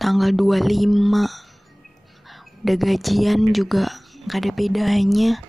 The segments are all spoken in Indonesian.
tanggal 25 udah gajian juga gak ada bedanya.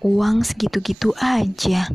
Uang segitu-gitu aja.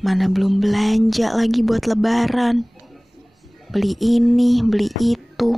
Mana belum belanja lagi buat lebaran. Beli ini beli itu.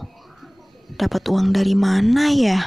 Dapat uang dari mana ya?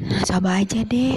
Nah, coba aja deh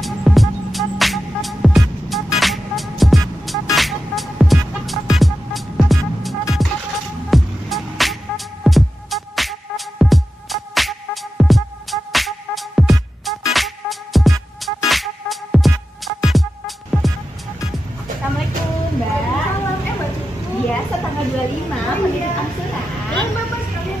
Biasa tanggal 25 pendidikan angsuran. Dan Bapak sekalian.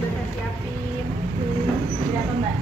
Udah siapin. Berapa Mbak?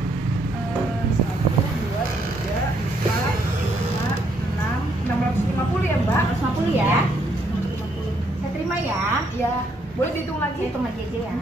Ya Mbak? 150 ya. Saya terima ya. Ya, boleh dihitung Saya lagi? hitung lagi aja ya.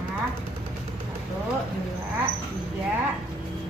Satu, dua, tiga,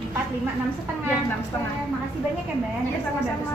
empat, lima, enam setengah. Ya, enam setengah. Makasih banyak ya Mbak. Nanti Iya, bantu sama-sama.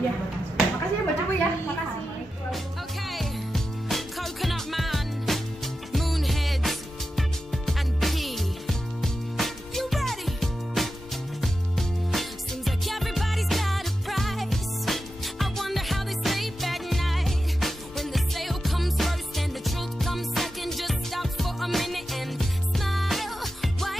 Iya. angsuran. Makasih ya Mbak Coba ya.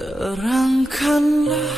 Terangkanlah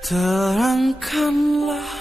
Terangkanlah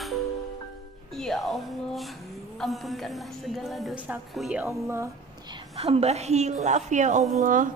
Ya Allah, ampunkanlah segala dosaku ya Allah. Hamba hilaf ya Allah.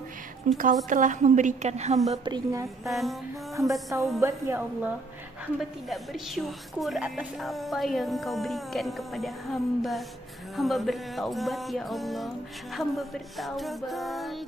Engkau telah memberikan hamba peringatan. Hamba taubat ya Allah. Hamba tidak bersyukur atas apa yang engkau berikan kepada hamba. Hamba bertaubat ya Allah. Hamba bertaubat.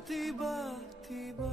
Tiba-tiba